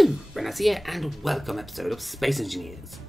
Hello, Ranos here, and welcome episode of Space Engineers.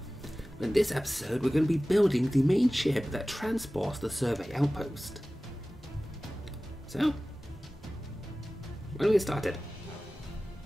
In this episode, we're going to be building the main ship that transports the survey outpost. So, when we get started.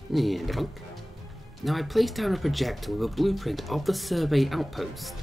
Now I placed down a projector with a blueprint of the survey outpost.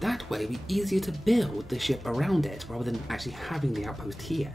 That way, it'll be easier to build the ship around it rather than actually having the outpost here.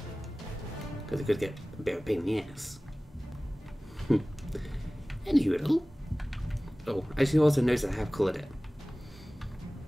Because it could get a bit of a pain in the ass. Hmm. Anywho, oh, as you also notice, I have coloured it.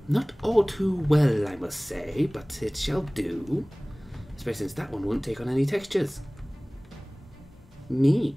Not all too well, I must say, but it shall do. Especially since that one won't take on any textures. Me.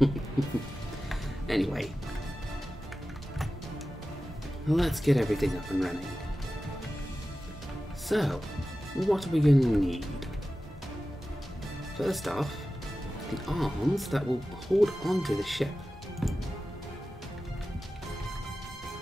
anyway. Let's get everything up and running. So, what are we going to need? First off, the arms that will hold onto the ship.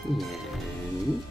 And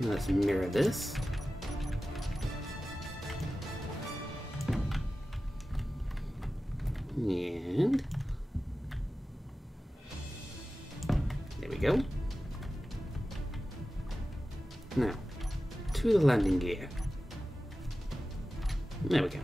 let's mirror this. And there we go. Now, to the landing gear. There we go.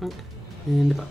Bunk. And a bunk.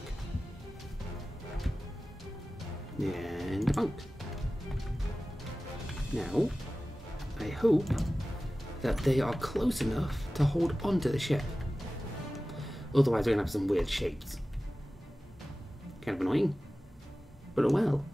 And a bunk. Now, I hope that they are close enough to hold onto the ship. Otherwise, we're going to have some weird shapes. Kind of annoying. But oh well.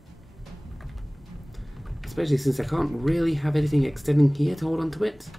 Especially since I can't really have anything extending here to hold onto it.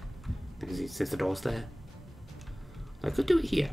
Because since the door's there. I could do it here.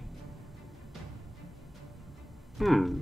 Hmm.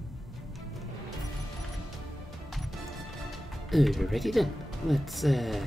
Alrighty then. Let's uh,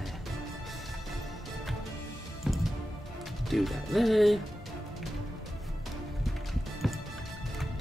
do that there.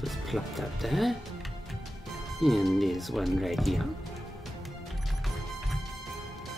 Just plop that there. And this one right here.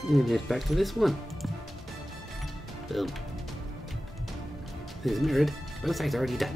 And head back to this one. Boom. This is mirrored. Both sides are already done.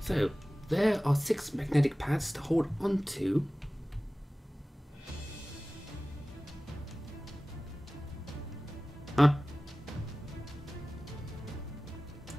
So, there are six magnetic pads to hold onto. Huh?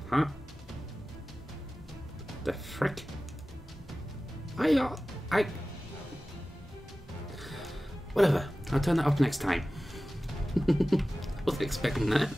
Huh? The frick? I, uh, I... Whatever, I'll turn that off next time. I Wasn't expecting that.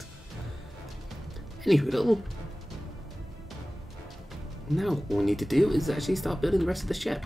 Anywho, now all we need to do is actually start building the rest of the ship.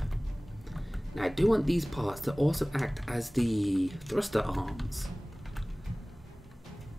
Now I do want these parts to also act as the thruster arms.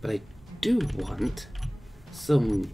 But I do want some,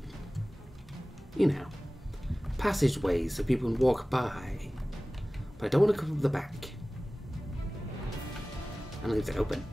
you know, passageways so people can walk by. But I don't want to cover the back. And leave it open.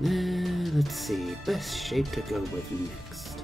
Let's see, best shape to go with next.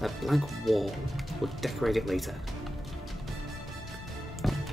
That blank wall. We'll decorate it later.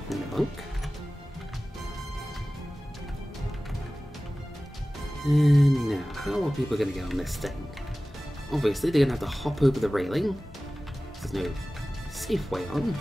And the bunk. And now, how are people going to get on this thing? Obviously, they're going to have to hop over the railing. There's no safe way on.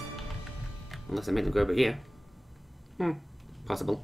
Unless I make them go over here. Hmm, possible.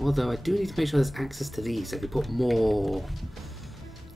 Although I do need to make sure there's access to these so if we put more,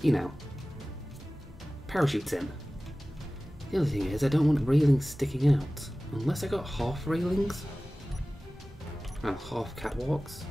you know, parachutes in. The other thing is I don't want railings sticking out. Unless I got half railings. And half catwalks.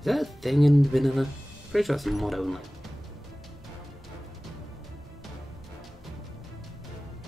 Is that a thing in vanilla? Pretty sure it's mod only.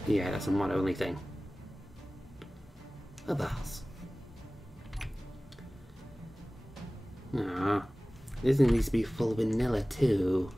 Yeah, that's a mod only thing. A bus. Ah, this needs to be full vanilla too.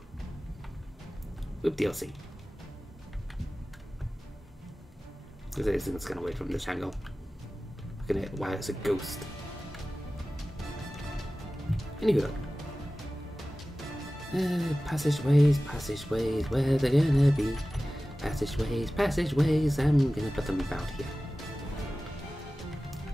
With DLC. Because it isn't going away from this angle. Looking at why it's a ghost. Anywho. Uh, passageways, passageways, where they gonna be? Passageways, passageways, I'm gonna put them about here.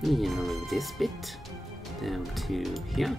You know, this bit down to here.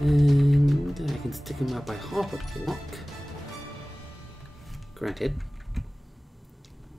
And I can stick them out by half a block. Granted,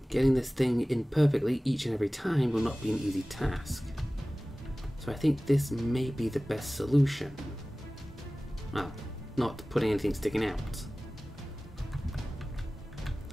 getting this thing in perfectly each and every time will not be an easy task. So I think this may be the best solution. Well, not putting anything sticking out.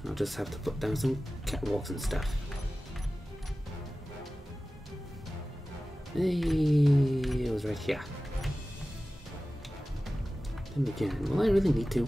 I'll just have to put down some catwalks and stuff. Hey, it was right here. Then again, will I really need to?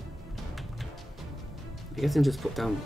I guess I can just put down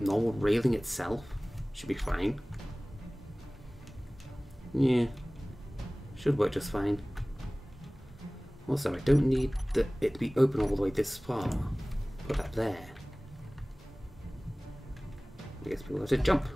normal railing itself. Should be fine. Yeah. Should work just fine. Also, I don't need the, it to be open all the way this far. Put that there. I guess people have to jump.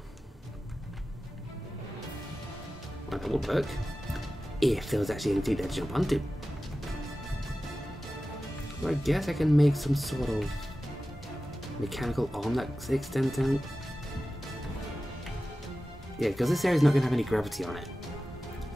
Well, that would work. If there was actually anything there to jump onto. I guess I can make some sort of mechanical arm that extends out. Yeah, because this area is not going to have any gravity on it.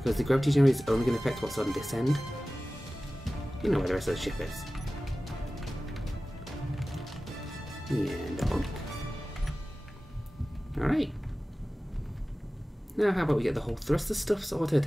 Because the gravity generator is only going to affect what's on this end. You know where the rest of the ship is. And bunk. Alright. Now how about we get the whole thruster stuff sorted?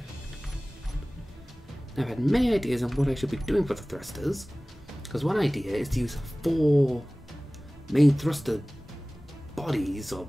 I've had many ideas on what I should be doing for the thrusters. Because one idea is to use four main thruster bodies or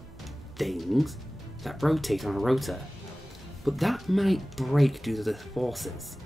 things that rotate on a rotor. But that might break due to the forces.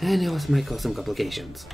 And it also might cause some complications.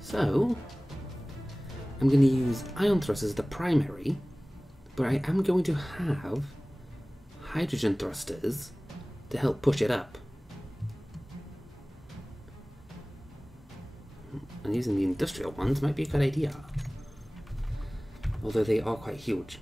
So, I'm going to use ion thrusters as the primary, but I am going to have hydrogen thrusters to help push it up. And using the industrial ones might be a good idea. Although they are quite huge.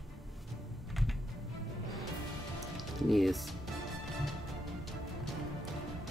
Yes.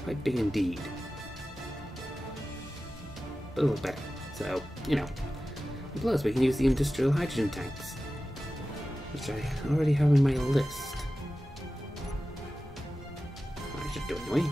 Quite big indeed. But a little better. So, you know. Plus, we can use the industrial hydrogen tanks. Which I already have in my list. I should do anyway.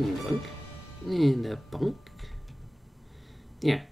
And a bunk. And a bunk. Yeah,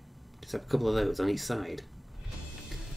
just have a couple of those on each side.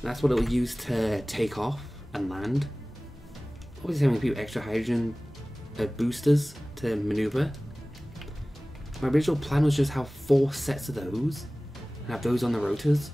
That's what it will use to take off and land. Obviously having a few extra hydrogen uh, boosters to maneuver. My original plan was just have four sets of those and have those on the rotors.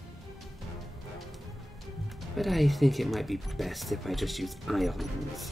But I think it might be best if I just use ions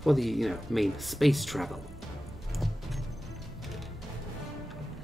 for the, you know, main space travel.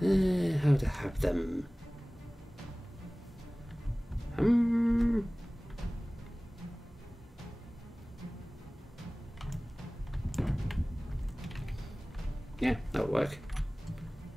Uh, how to have them. Um, yeah, that'll work.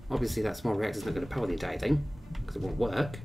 Obviously that small reactor's not going to power the entire thing, because it won't work.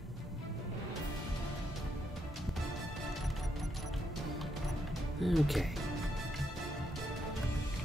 Okay.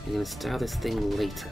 I'm going to start this thing later.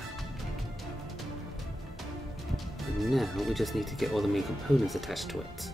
Now we just need to get all the main components attached to it.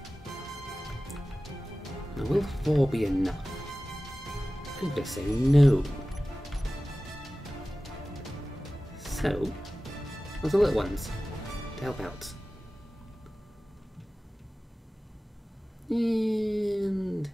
Now will 4 be enough? I'm going to say no. So, what's the little ones? To help out. And...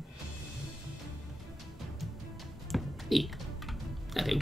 E. I do. You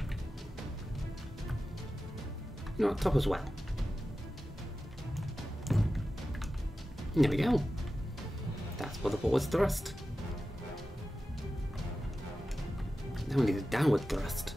know what, top as well. There we go. That's for the forwards thrust. Now we need a downward thrust.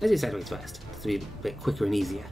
Let's do sideways first, to be a bit quicker and easier.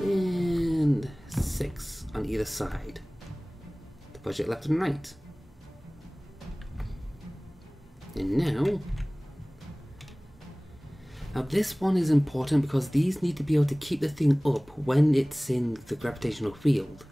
And six on either side. The budget left and right. And now this one is important because these need to be able to keep the thing up when it's in the gravitational field.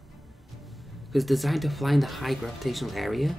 Because it's designed to fly in the high gravitational area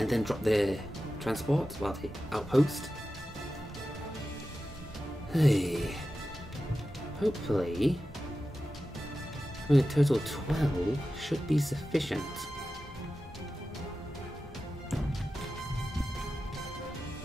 and then drop the transport, well the outpost. Hey, hopefully having a total of 12 should be sufficient. I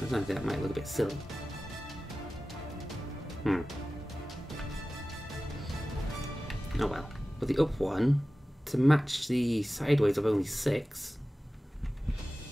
don't think that might look a bit silly. Hmm. Oh well. But the up one, to match the sideways of only six,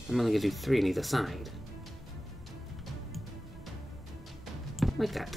I'm only going to do three on either side. Like that.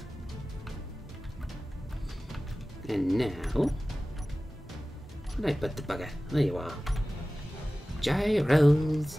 And now... Where did I put the bugger? There you are. Gyros!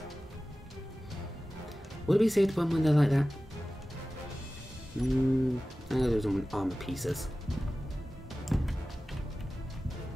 Do we to one when they're like that? Hmm, Know there's armor pieces.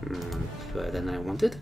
Hmm, further than I wanted.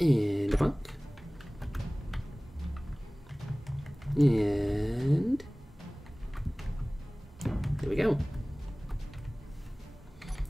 And a bunk. And there we go.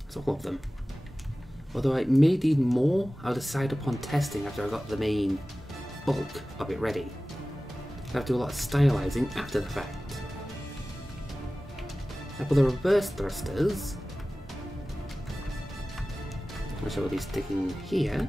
That's all of them. Although I may need more, I'll decide upon testing after I got the main bulk of it ready. I have to do a lot of stylizing after the fact. For the reverse thrusters, which I will be sticking here,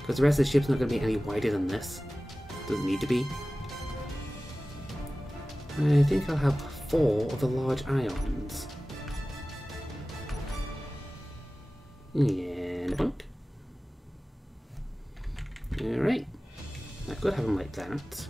because the rest of the ship's not going to be any wider than this. Doesn't need to be. I think I'll have four of the large ions. And a bunk. Alright. I could have them like that.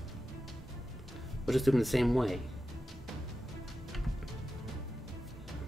Or just do them the same way.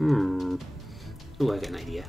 Hmm. Oh, I got an idea.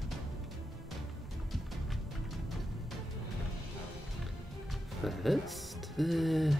First, uh...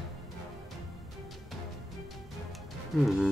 Hmm.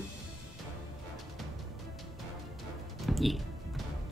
Yeah,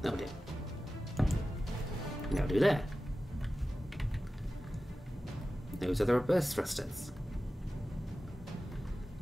that'll do. Now do that. Those are the reverse thrusters.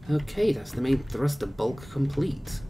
Okay, that's the main thruster bulk complete.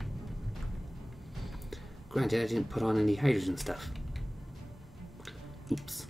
Granted, I didn't put on any hydrogen stuff. Oops.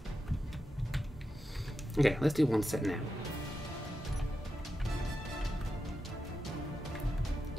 Okay, let's do one set now.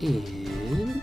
And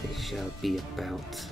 this shall be about.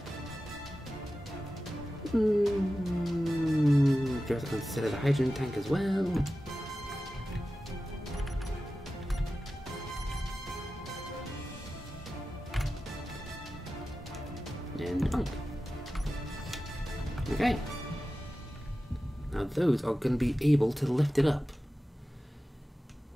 You have to consider the hydrogen tank as well? Are going to be able to lift it up.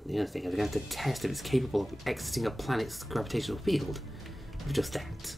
The other thing is we're going to have to test if it's capable of exiting a planet's gravitational field. With just that.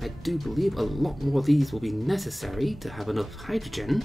I do believe a lot more of these will be necessary to have enough hydrogen,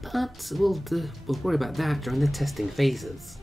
but we'll, uh, we'll worry about that during the testing phases.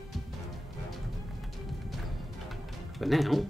For now,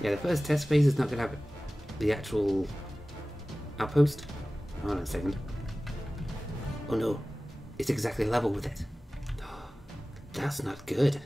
yeah, the first test phase is not going to have the actual outpost. Hold on a second. Oh no, it's exactly level with it. That's not good.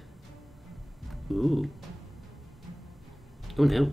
Ooh. Oh no.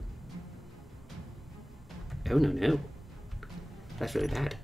Oh no no. That's really bad.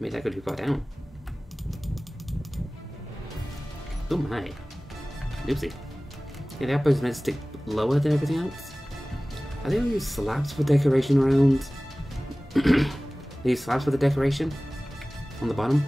Made that could too far down. Oh my. Oopsie. Yeah, the outpost meant to stick lower than everything else. Are they gonna use slabs for decoration around? they use slabs for the decoration? On the bottom?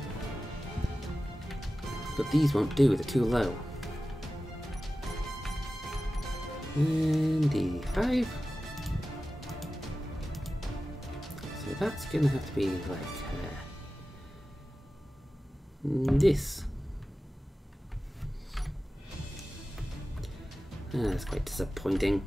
But these won't do, they're too low. And the 5 So that's gonna have to be like uh, this. Ah, that's quite disappointing.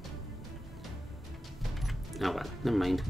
Oh well, never mind.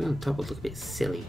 On top would look a bit silly.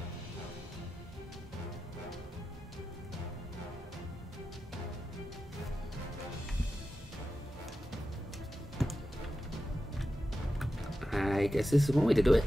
I guess this is one way to do it.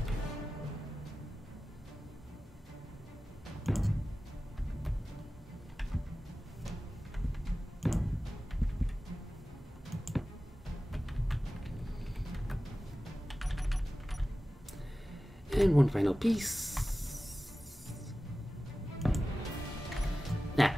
Piece. Now,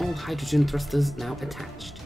all hydrogen thrusters now attached.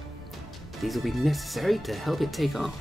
These will be necessary to help it take off.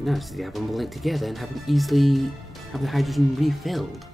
Now so the album will link together and have them easily have the hydrogen refilled.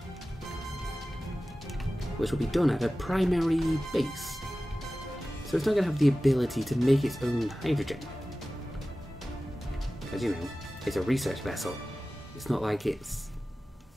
which will be done at a primary base. So it's not going to have the ability to make its own hydrogen. Because, you know, it's a research vessel. It's not like it's...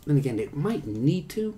Then again, it might need to.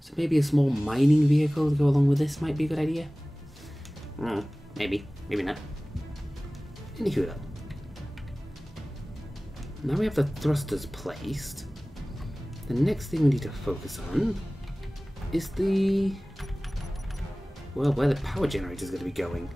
So maybe a small mining vehicle to go along with this might be a good idea. Hmm, maybe. Maybe not. Anywho though. Now we have the thrusters placed. The next thing we need to focus on is the... Well, where the power generator is going to be going.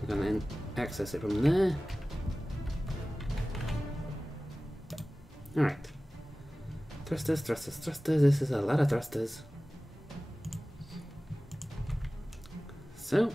We're going to access it from there. Alright. Thrusters, thrusters, thrusters. This is a lot of thrusters. So,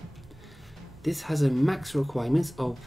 this has a max requirements of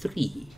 3.36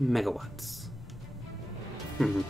megawatts.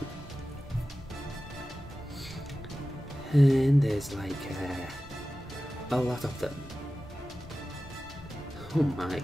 and there's like uh, a lot of them. Oh my.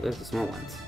There's the small ones?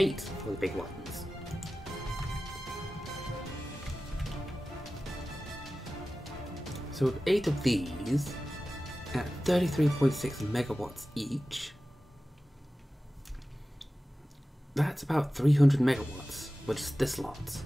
Eight for the big ones. So with eight of these, at 33.6 megawatts each, that's about 300 megawatts with just this lot.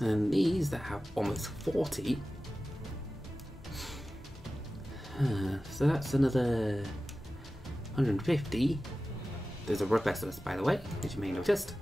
And these that have almost 40, uh, so that's another 150. There's a rough estimate, by the way, as you may noticed.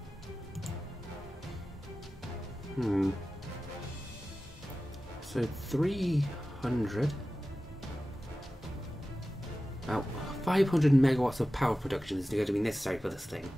Hmm. So 300. About 500 megawatts of power production is going to be necessary for this thing.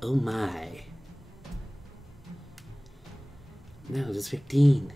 Oh my. No, there's 15.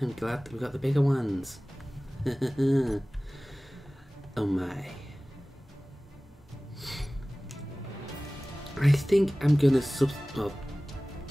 I'm glad that we got the bigger ones. oh my. I think I'm gonna sub well,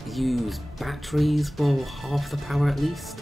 use batteries for half the power at least.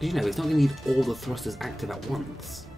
You know, it's not gonna need all the thrusters active at once.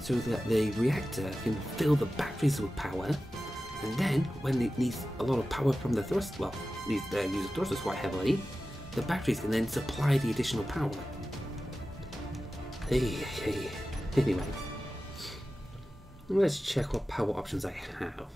So that the reactor can fill the batteries with power, and then when it needs a lot of power from the thrust, well, needs to uh, use the thrusters quite heavily, the batteries can then supply the additional power. Hey, hey. Anyway, let's check what power options I have.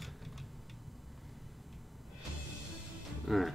Alright.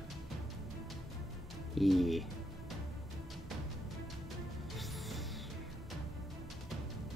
Yeah.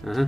Uh-huh.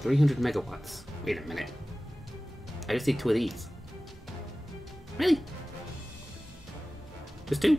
300 megawatts. Wait a minute. I just need two of these. Really? Just two?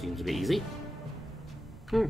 Seems a bit easy. Hmm.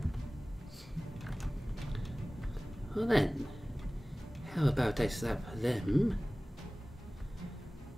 Well then, how about I slap them?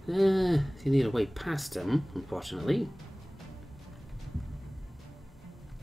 Uh, you need a way past them, unfortunately.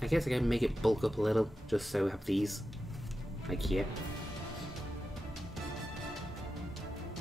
I guess I can make it bulk up a little, just so I have these, like here.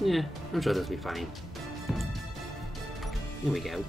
Yeah, I'm sure this will be fine. Here we go.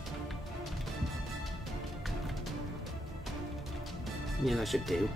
Yeah, that should do.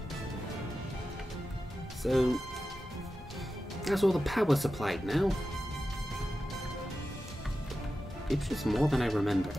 So, that's all the power supplied now. It's just more than I remember.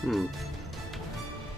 Hmm.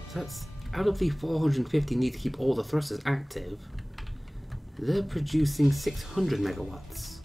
So that's out of the 450 need to keep all the thrusters active. They're producing 600 megawatts.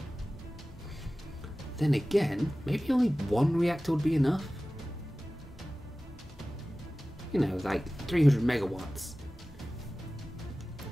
Then again, maybe only one reactor would be enough. You know, like 300 megawatts.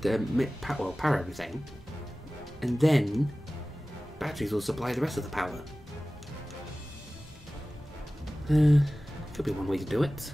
The well, power everything and then batteries will supply the rest of the power. Uh, could be one way to do it.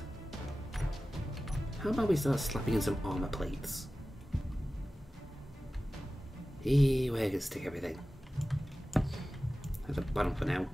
How about we start slapping in some armor plates? Hey, where can stick everything? At the bottom for now.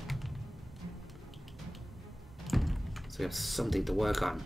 So we have something to work on.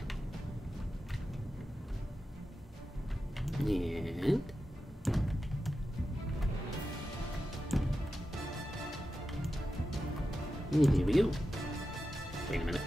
And Here we go. Wait a minute.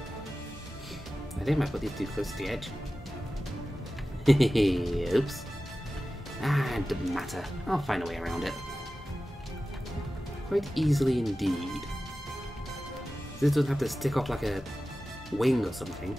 I think put these too close to the edge. Oops. Ah, doesn't matter. I'll find a way around it. Quite easily indeed. This doesn't have to stick off like a wing or something.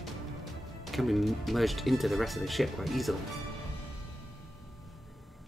It can be merged into the rest of the ship quite easily.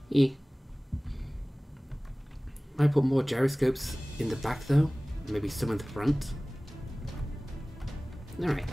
E. Might put more gyroscopes in the back though, maybe some in the front. Alright.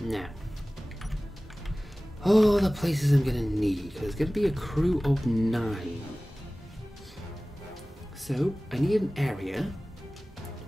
Now. Oh, the places I'm gonna need. Because it's gonna be a crew of nine. So, I need an area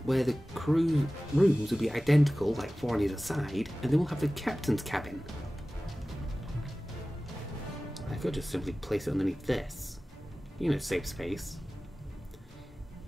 where the crew rooms will be identical, like four on either side, and then we'll have the captain's cabin. I could just simply place it underneath this. You know, save space.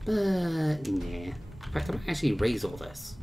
But, nah. In fact, I might actually raise all this.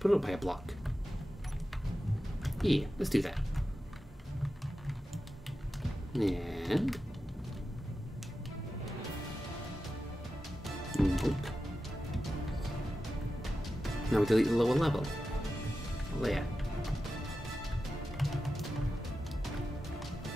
Put it up by a block. Yeah, let's do that. And... Nope. Now we delete the lower level. Layer.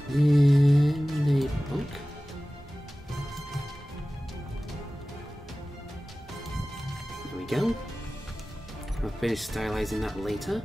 And go. I'll finish stylizing that later.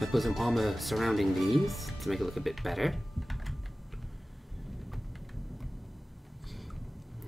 I put some armor surrounding these to make it look a bit better.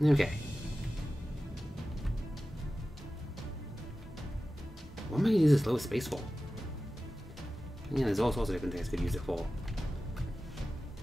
Okay. What am I going to use this lower space for? Yeah, there's all sorts of different things I could use it for.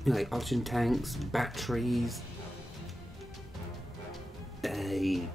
You know, like oxygen tanks, batteries, a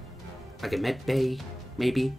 like a med bay, maybe,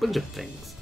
bunch of things.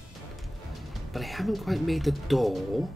But I haven't quite made the door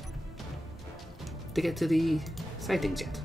to get to the sightings yet.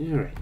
Alright.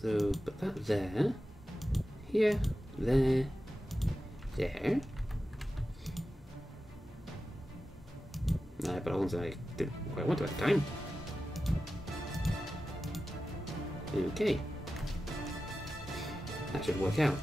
So put that there, here, there, there. Nah, but hold on, I didn't quite want to at the time. Okay. That should work out.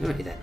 Alrighty then.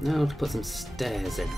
Now to put some stairs in.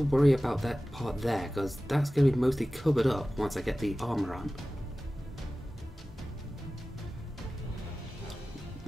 To worry about that part there, because that's going to be mostly covered up once I get the armor on.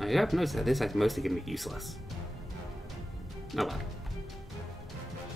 I have noticed that this is mostly going to be useless. Oh well.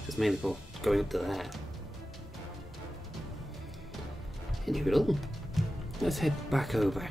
Just mainly for going up to there. Anyway, let's head back over.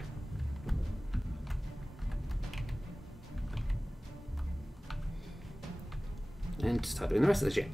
And start doing the rest of the ship.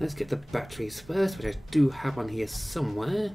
Let's get the batteries first, which I do have on here somewhere.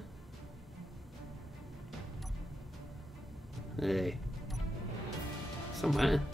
Hey. Somewhere.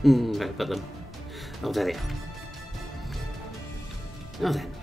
Hmm, where I put them? Oh, there they are. Now then,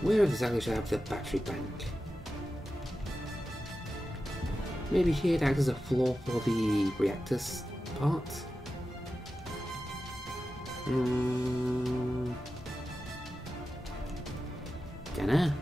where exactly should I have the battery bank? Maybe here it acts as a floor for the reactors part? Hmm. Hmm. Dunno.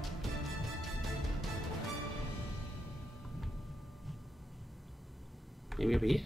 Maybe over here.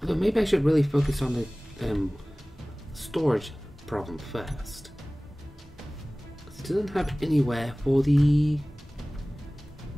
Although maybe I should really focus on the um, storage problem first. Because it doesn't have anywhere for the,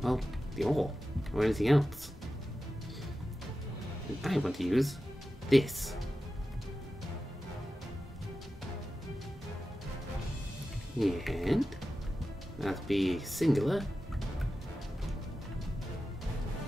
well, the ore or anything else. And I want to use this. And that'd be singular.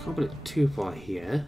Can't put it too far here.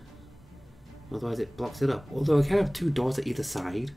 Otherwise it blocks it up. Although I can have two doors at either side.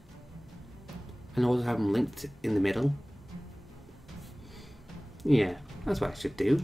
And also have them linked in the middle. Yeah, that's what I should do.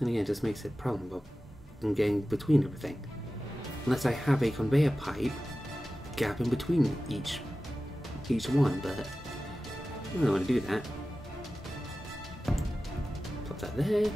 And again, it just makes it a problem of getting between everything. Unless I have a conveyor pipe gap in between each each one, but I don't want to do that. Pop that there.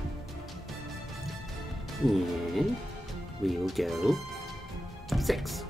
And we'll go six.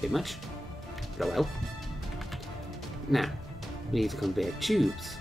Bit much, but oh well. Now, we need to convey tubes.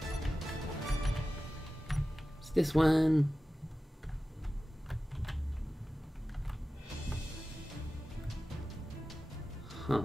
It's this one. Huh.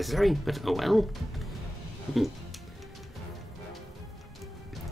Unnecessary, but oh well. Hmm.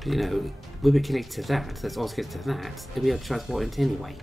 You know, we'll be connected to that, let's also get to that, and we have transport it anyway.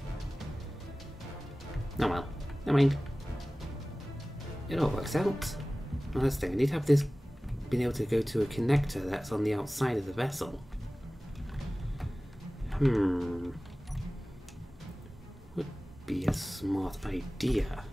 Oh well, never mind. It all works out. Well, that's the thing, I need to have this being able to go to a connector that's on the outside of the vessel. Hmm. Would be a smart idea.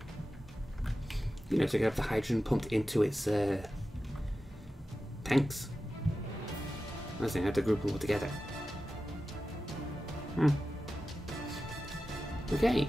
You know, to have the hydrogen pumped into its uh, tanks. I saying I have to group them all together. Hmm. Okay.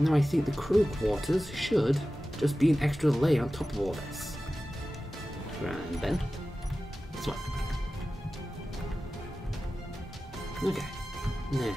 Now I think the crew quarters should just be an extra layer on top of all this. And then this one. Okay. Now,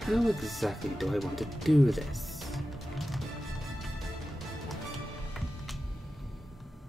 how exactly do I want to do this?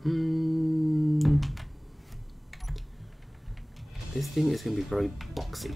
Hmm. This thing is going to be very boxy.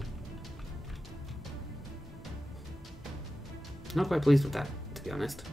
Not quite pleased with that, to be honest.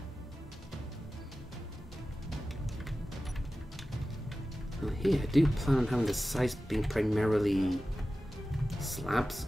Well, here, I do plan on having the size being primarily slabs.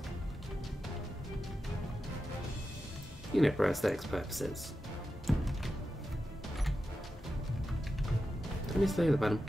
You know, for aesthetics purposes. Did me the at the bottom?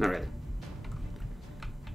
Not really.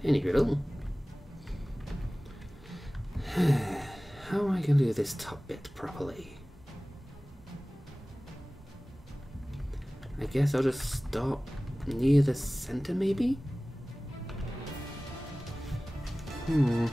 Anywho, how am I going to do this top bit properly? I guess I'll just stop near the center, maybe? Hmm.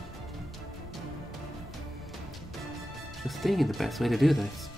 Just thinking the best way to do this.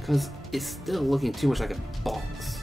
Because it's still looking too much like a box.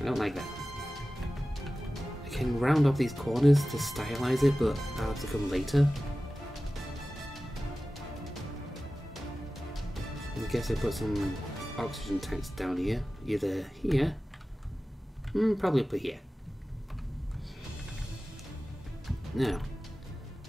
I don't like that. I can round off these corners to stylize it, but that'll have to come later. I guess I put some oxygen tanks down here. Either here, mm, probably up here. Now,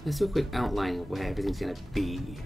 let's do a quick outline of where everything's going to be.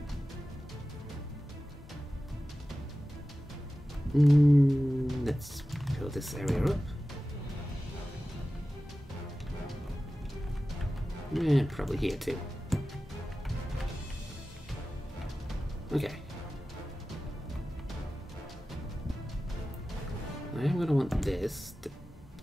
Mm, let's fill this area up. Yeah, probably here too. Okay. I am going to want this to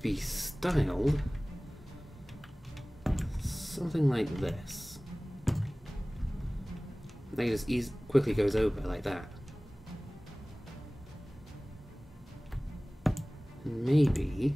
be styled something like this. Then it just easy, quickly goes over like that. Maybe...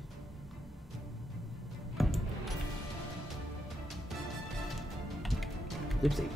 Oopsie.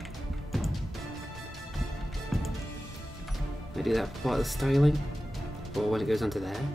I do that part of the styling, or when it goes onto there.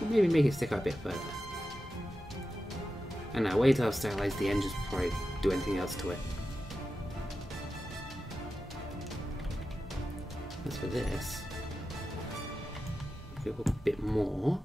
Or maybe make it stick out a bit further. And now wait till I've stylized the engines before I do anything else to it. As for this, go a bit more.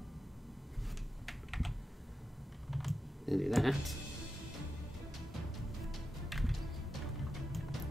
Then do that.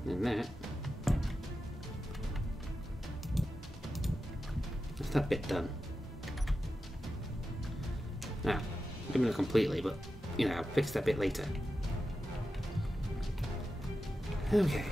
And that. That's that bit done. Now, maybe not completely, but you know, I'll fix that bit later. Okay.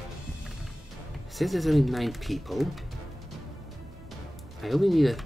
Since there's only nine people, I only need a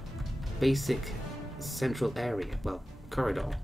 basic central area, well, corridor.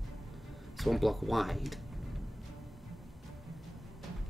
It's one block wide.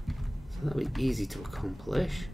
So that'll be easy to accomplish.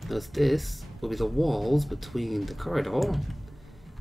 Because this will be the walls between the corridor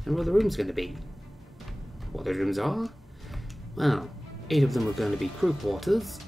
and where the room's going to be. What the rooms are, Well, eight of them are going to be crew quarters,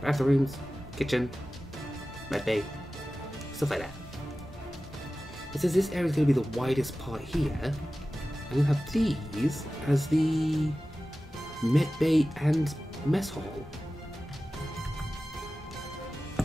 bathrooms, kitchen, med bay, stuff like that. It says this area is going to be the widest part here. I'm going to have these as the med bay and mess hall.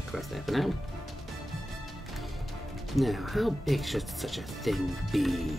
Cross that for now. Now, how big should such a thing be?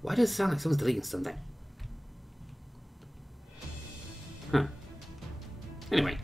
Why does it sound like someone's deleting something? Huh. Anyway.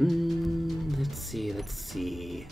Hmm, let's see, let's see.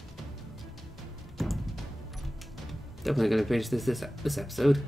Definitely gonna finish this this, this episode.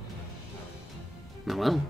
Oh well.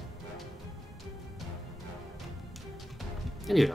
Anyway,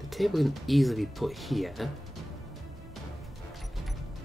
the table can easily be put here.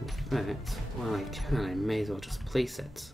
In fact, while I can, I may as well just place it.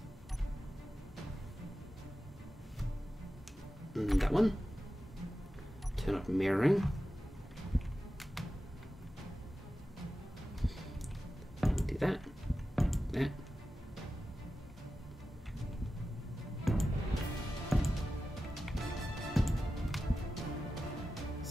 Mm, that one. Turn off mirroring.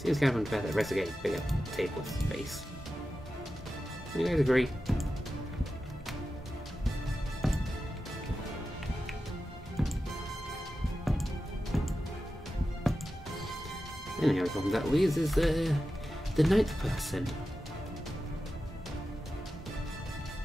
Seems kind of unfair that rest get bigger table space. You guys agree? And the only problem that leaves is uh, the ninth person.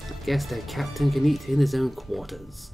I guess the captain can eat in his own quarters.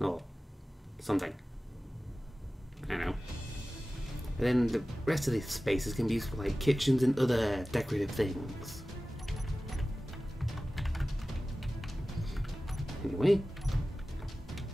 Or something. I don't know. And then the rest of these spaces can be used for like kitchens and other decorative things. Anyway,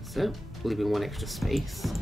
so leaving one extra space.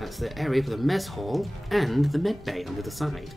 That's the area for the mess hall and the med bay on the side.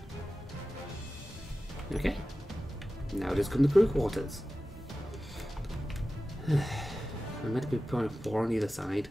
Okay, now just come the crew quarters. I'm meant to be putting four on either side.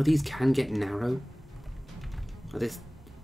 Oh, these can get narrow. Oh, this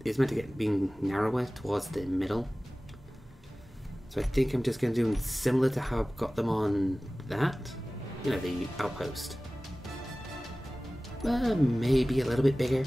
is meant to get being narrower towards the middle. So I think I'm just going to do similar to how I've got them on that. You know, the outpost. Uh, maybe a little bit bigger.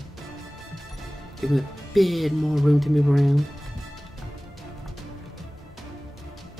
Give them a bit more room to move around.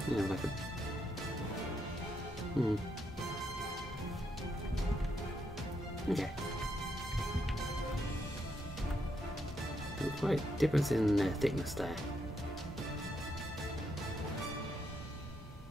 You know, like a... Hmm. Difference in uh, thickness there.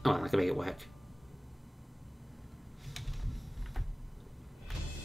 Oh, I can make it work.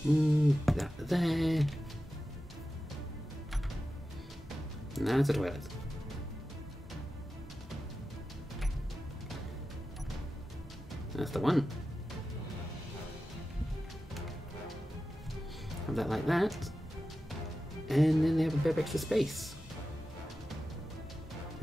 Mm, that there. Now it's a toilet. That's the one. Have that like that. And then they have a bit of extra space.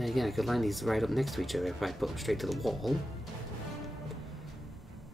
Again, I could line these right up next to each other if I put them straight to the wall.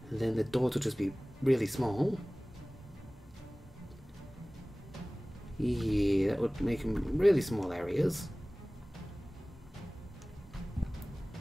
And then the doors would just be really small. Yeah, that would make them really small areas.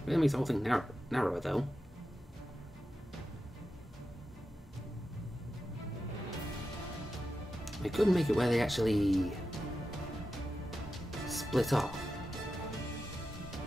That makes the whole thing narrow, narrower though. I could make it where they actually split off.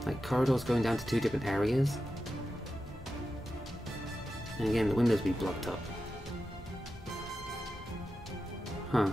Like corridors going down to two different areas. And again, the windows be blocked up. Huh.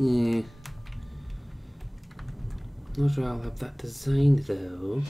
Yeah. Not sure I'll have that designed though.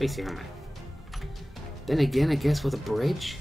Space here, am I? Then again, I guess with a bridge,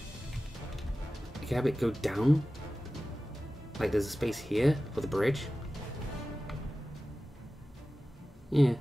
I can have it go down. Like there's a space here for the bridge. Yeah,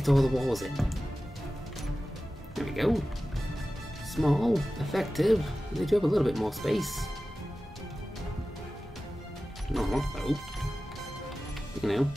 get all the walls in. There we go. Small, effective. They do have a little bit more space. Not No, oh. You know,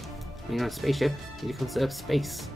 when you're on a spaceship, you conserve space.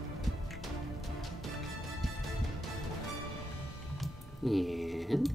And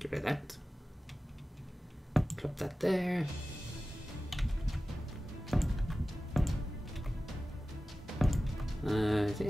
get rid of that. Drop that there.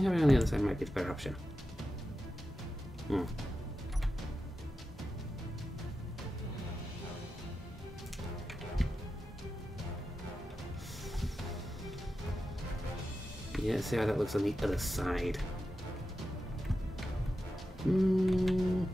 Having on the other side might be the better option. Hmm. Yeah, see how that looks on the other side. Hmm.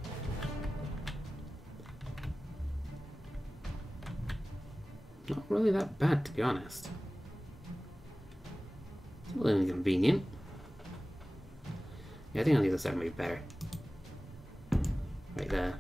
Not really that bad, to be honest. It's a little inconvenient. Yeah, I think on the other side might be better. Right there.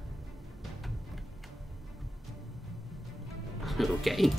okay.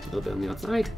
A little bit on the outside.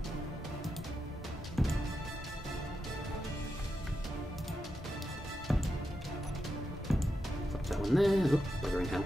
Drop that one there. Oh, bugger in hell.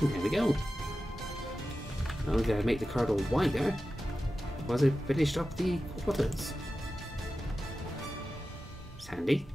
And there we go. Not only did I make the corridor wider, was I finished up the quarters. It's handy.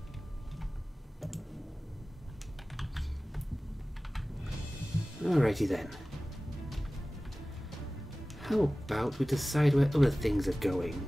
Alrighty then. How about we decide where other things are going?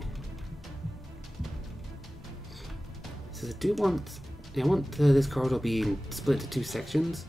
So I do want, I want uh, this corridor being split into two sections.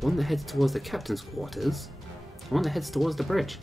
One that heads towards the captain's quarters, one that heads towards the bridge.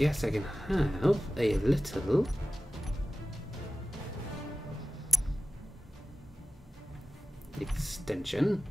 Guess I can have a little extension.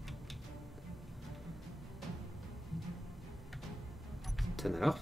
Turn that off.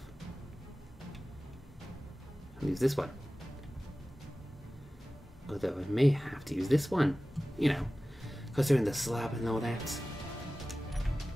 Use this one. Although I may have to use this one, you know, because they're in the slab and all that.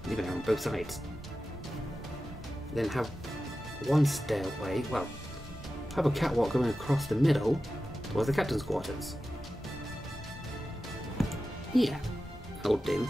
Leave it on both sides. Then have one stairway, well, have a catwalk going across the middle towards the captain's quarters. Yeah, that'll do.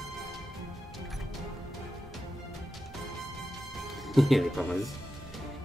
the only problem is,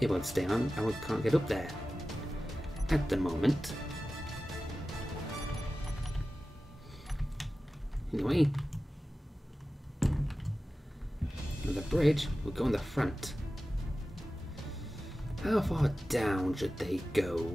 it won't stay on, I can't get up there. At the moment. Anyway, the bridge will go in the front. How far down should they go?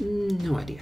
No idea.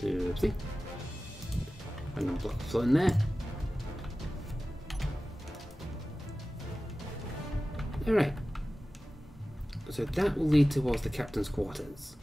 Oopsie. Random block floating there. Alright. So that will lead towards the captain's quarters.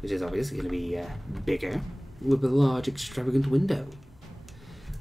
Which is obviously going to be uh, bigger, with a large extravagant window.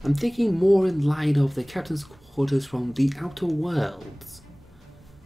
I'm thinking more in line of the captain's quarters from the Outer Worlds.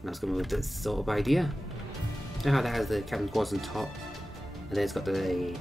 And I was going with this sort of idea. You know how that has the captain's quarters on top, and then it's got the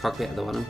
cockpit at the bottom.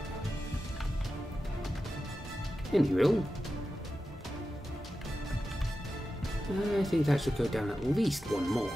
Anyway, I think that should go down at least one more.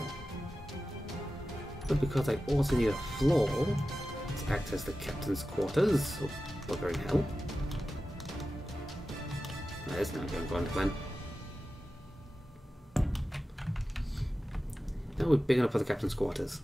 But because I also need a floor to access the captain's quarters, oh, bugger in hell. That is not going to plan. Now we're big enough for the captain's quarters.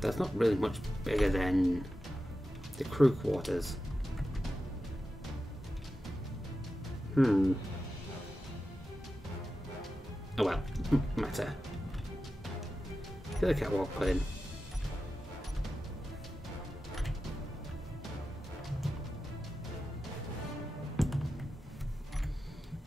That's not really much bigger than the crew quarters. Hmm. Oh well, hmm, matter. Get the catwalk put in.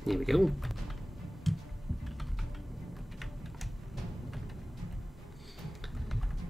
Here we go.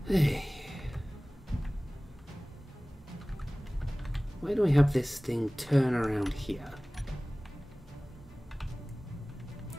Hey. Why do I have this thing turn around here?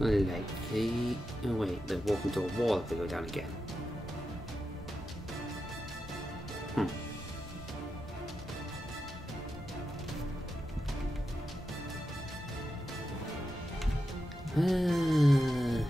Likely... Oh wait, they're walking to a wall if they go down again. Hmm. Uh,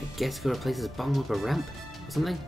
I guess go replace this bomb with a ramp or something?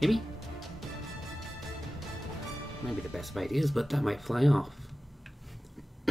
Maybe? Maybe the best of ideas, but that might fly off.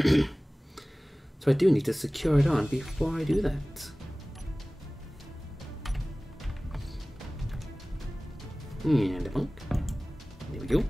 So I do need to secure it on before I do that. And a bunk. There we go.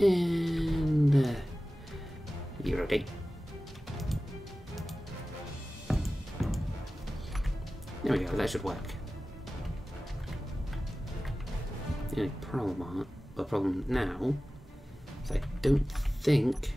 And uh, you rotate. There we go, that should work. Only problem on the problem now is I don't think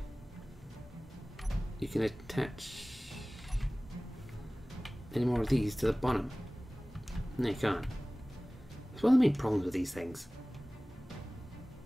you can attach any more of these to the bottom. No, you can't. That's one of the main problems with these things.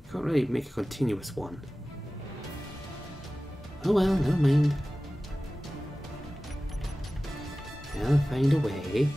You can't really make a continuous one. Oh well, never mind. I'll find a way.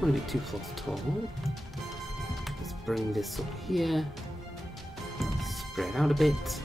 Don't want to be too close tall. Let's bring this up here. Spread out a bit.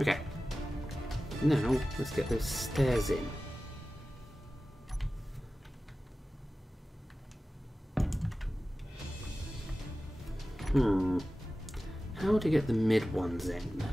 Okay. Now, let's get those stairs in. Hmm. How to get the mid ones in?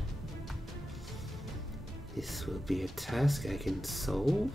This will be a task I can solve.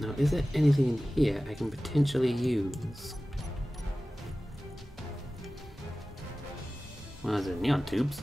Now, is there anything in here I can potentially use? Well, there's neon tubes.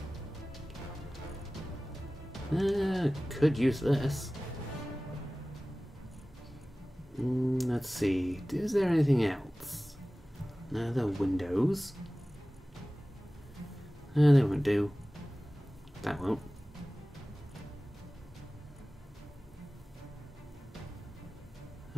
Uh, could use this. Mm, let's see. Is there anything else? No, there are windows. Uh, they won't do. That won't.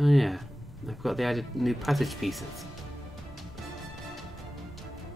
Oh yeah, I've got the added new passage pieces.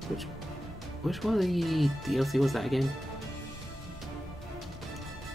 Which, which one of the DLC was that again?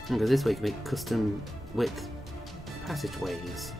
Because this way you can make custom width passageways.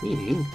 Meaning,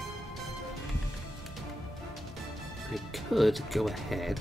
I could go ahead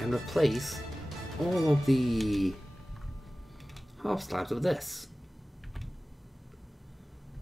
and replace all of the half slabs of this.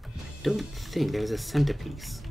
I don't think there is a centerpiece.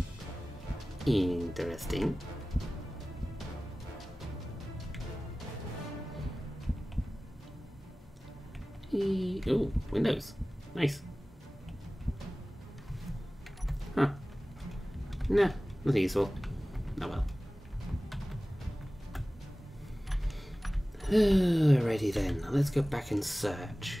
Go back and search.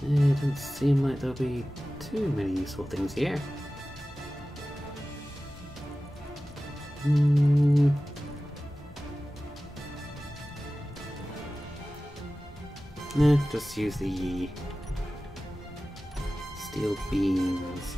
It doesn't seem like there'll be too many useful things here. Hmm. Nah, just use the steel beams.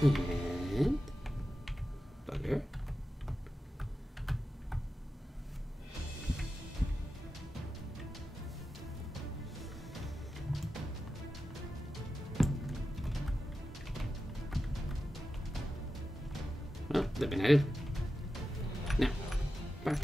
And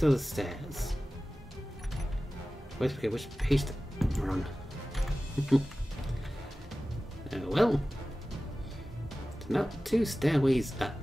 to the stairs. Wait, okay, which page to run? oh well. Not two stairways up.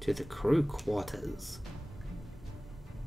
to the crew quarters.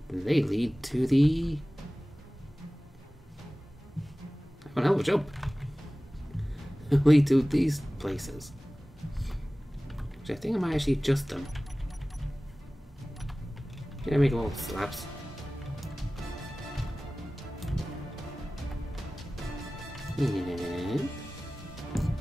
They lead to the. Oh, hell of a jump. lead to these places. Which I think I might actually adjust them. Yeah, make all slabs. And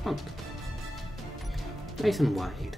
punk. Nice and wide.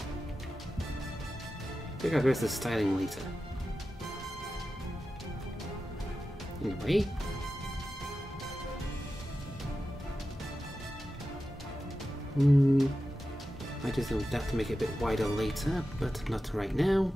Figure out the rest of the styling later. Anyway. Hmm. I just have to make it a bit wider later, but not right now.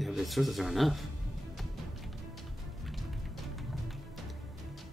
Think the sources are enough.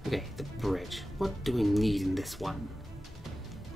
Okay, the bridge. What do we need in this one?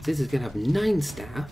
This is going to have nine staff.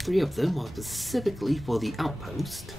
Three of them are specifically for the outpost.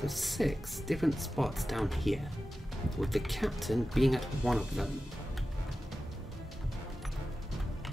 So six different spots down here, with the captain being at one of them.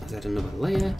Is that another layer?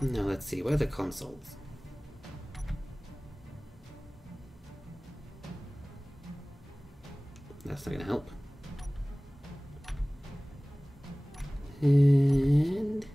Now let's see, where are the consoles? That's not gonna help. And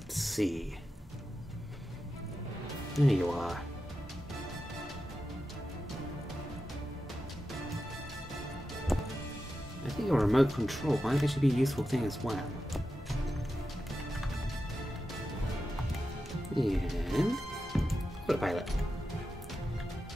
let's see. There you are. I think a remote control might actually be a useful thing as well. And.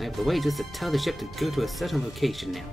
I have the way just to tell the ship to go to a certain location now.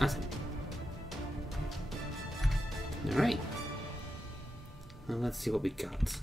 Awesome. Alright. Well, let's see what we got.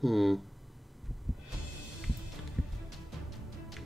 Hmm.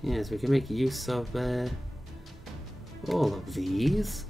Yes, we can make use of uh, all of these.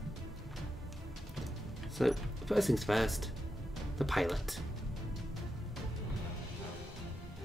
So, first things first, the pilot.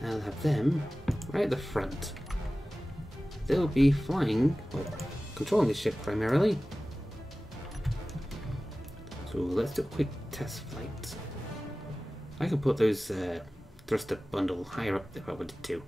I'll have them right at the front. They'll be flying, well, controlling the ship primarily. So let's do a quick test flight. I can put those uh, thruster bundle higher up if I wanted to.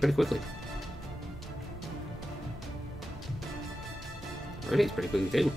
Pretty quickly. Rotates pretty quickly too.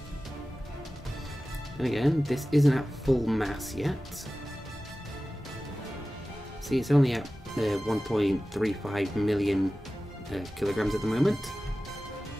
And again, this isn't at full mass yet. See, it's only at uh, 1.35 million uh, kilograms at the moment.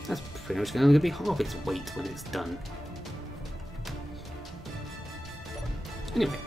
That's pretty much going to be half its weight when it's done. Anyway,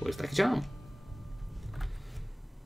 always like a charm.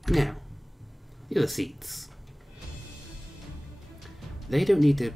Now, the other seats. They don't need to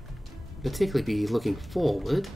particularly be looking forward,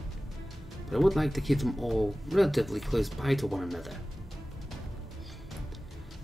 but I would like to keep them all relatively close by to one another.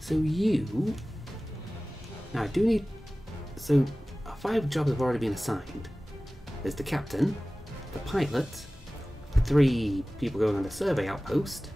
So you... Now I do need... So five jobs have already been assigned. There's the captain, the pilot, the three people going on the survey outpost.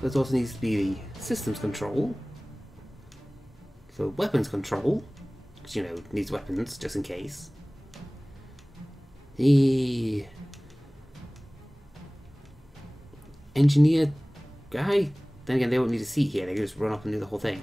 There also needs to be the systems control, for weapons control, because, you know, needs weapons just in case. The engineer guy, then again, they don't need a seat here, they can just run off and do the whole thing.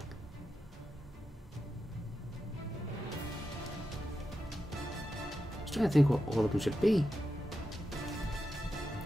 Just trying to think what all of them should be.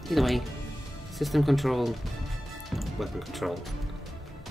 Either way, system control, weapon control.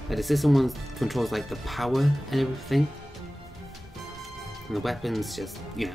Like the system one controls like the power and everything. And the weapons just, you know,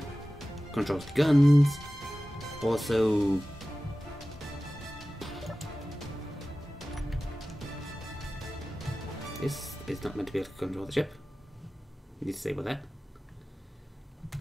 controls the guns. Also This is not meant to be able to control the ship. You need to disable that.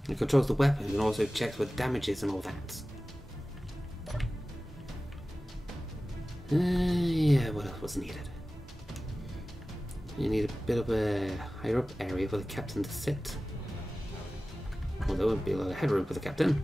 It controls the weapons and also checks for damages and all that. Uh, yeah, what else was needed? You need a bit of a higher up area for the captain to sit. Well, there would be a lot of headroom for the captain.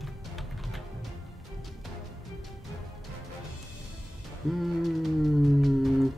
Hmm.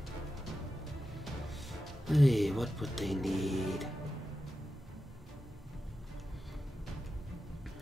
Hey, what would they need?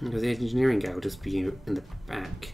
Because the engineering guy will just be in the back.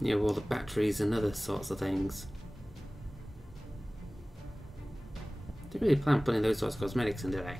Yeah, well, the batteries and other sorts of things. Didn't really plan putting those sorts of cosmetics in, did I?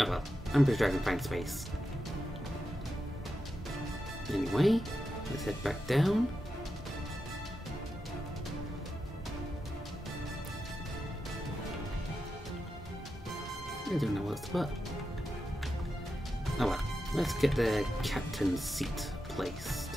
Oh well, I'm pretty sure I can find space. Anyway, let's head back down. I don't know what's what. Oh well, let's get the captain's seat placed.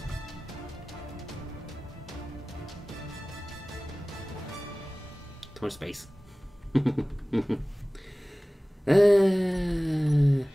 Too much space. uh, am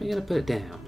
I gonna put it down?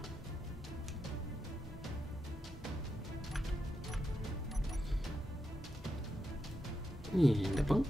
And a bunk.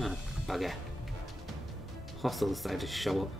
Ah, bugger. Hostile decided to show up.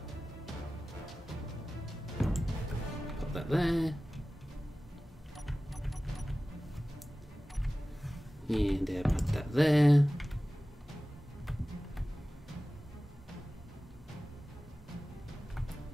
Put that there.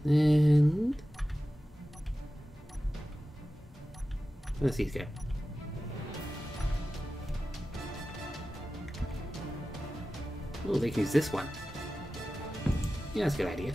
And let's see go. Oh, they can use this one. Yeah, that's a good idea.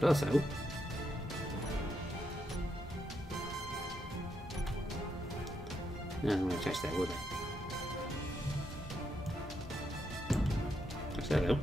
But also, I'm to touch that, would I? Touch that out.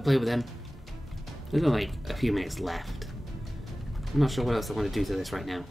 We play with them? There's only like a few minutes left. I'm not sure what else I want to do to this right now.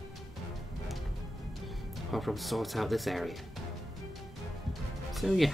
Apart from sort out this area. So yeah.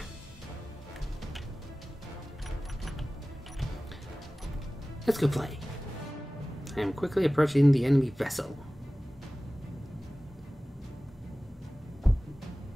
Let's go play. I am quickly approaching the enemy vessel.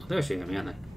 They're shooting at me, aren't they?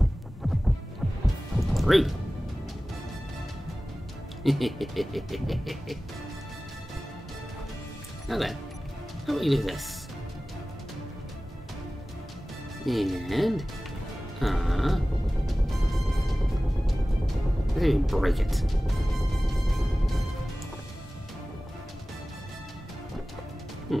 Hmm.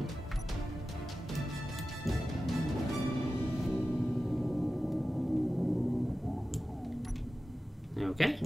Okay.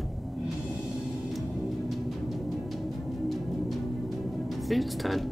See, just turn.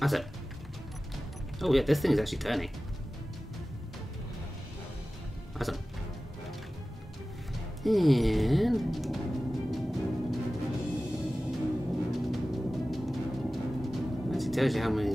That's it. Oh yeah, this thing is actually turning. Awesome. And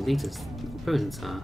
liters components are.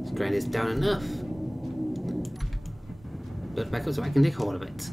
Let's grind this down enough. Build back up so I can take hold of it.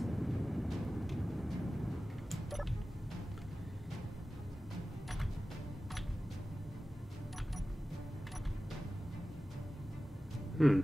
Hmm.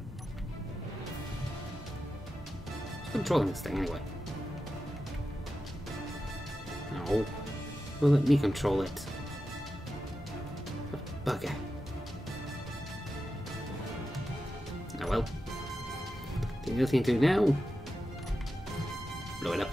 Who's controlling this thing anyway? No. Well, let me control it. The only thing to do now. Blow it up.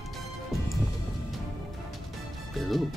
Ooh.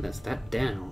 That's that down.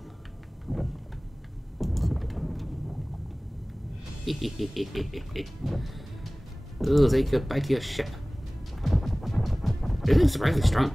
Ooh, they could bite your ship. It is surprisingly strong.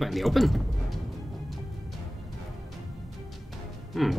Out in the open? Hmm.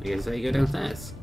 I guess I go downstairs.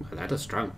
Well, that is strong.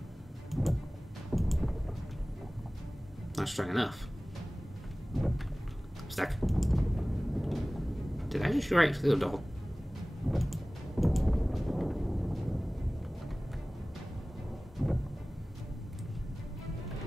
Not strong enough. Stuck. Did I just write through the door?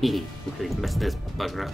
really messed this bugger up.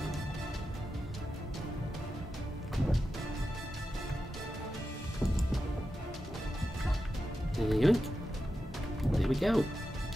There we go.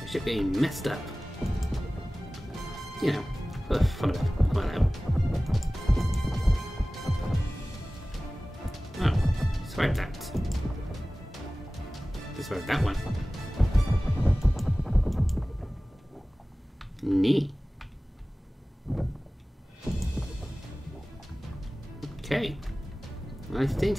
The should be messed up. You know,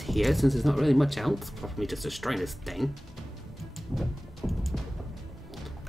here since there's not really much else apart from me just destroying this thing.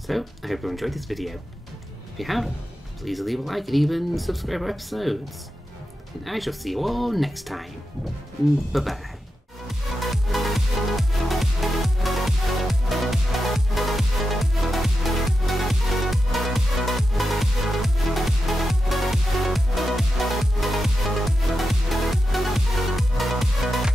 So, I hope you enjoyed this video. If you have, please leave a like and even subscribe for episodes. And I shall see you all next time. Bye bye.